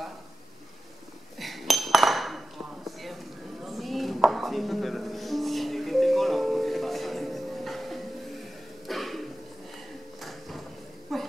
papá. Bueno,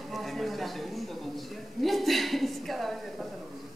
segundo concierto. Cada vez me pasa lo mismo.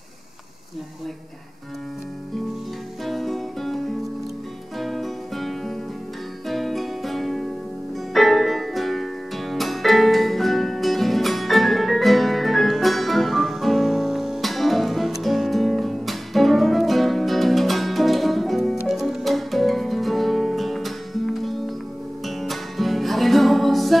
El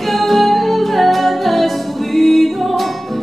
que bebe de su vino,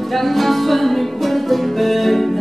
carne sueña y puerta en.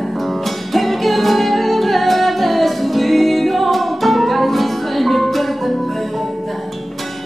El que bebe de su vino, carne sueña y puerta en.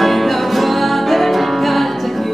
El agua de la cárcel,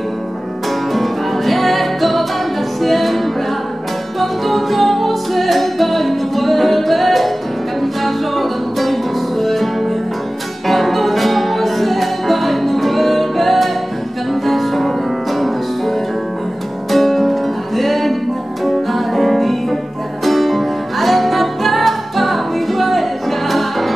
para ver toda la siembra, cuando yo sepa.